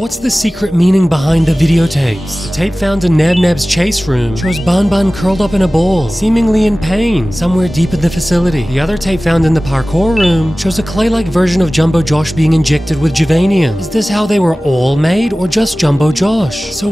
What's the secret meaning behind the videotapes? The tape found in Nab Nab's chase room shows Ban Ban curled up in a ball, seemingly in pain, somewhere deep in the facility. The other tape found in the parkour room shows a clay-like version of Jumbo Josh being injected with Givanium. Is this how they were all made, or just Jumbo Josh? So